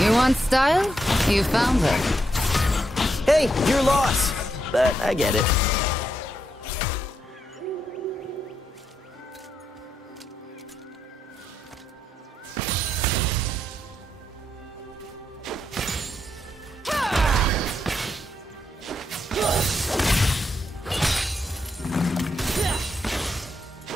You want style? You found her. Hey, you're lost. But I get it.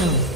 you.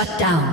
Shut down.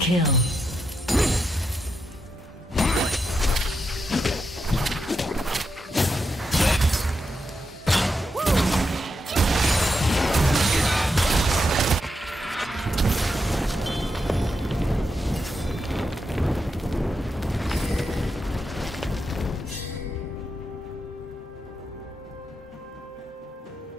Kill.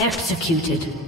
Executed.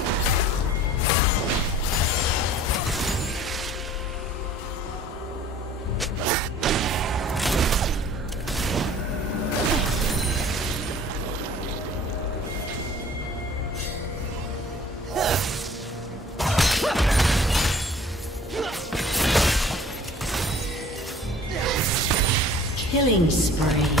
Killing spree.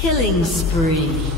Killing spree.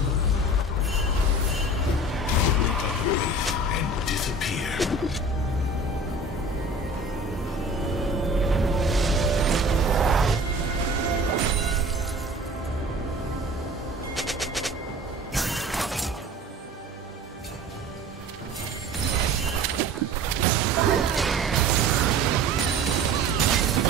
Shut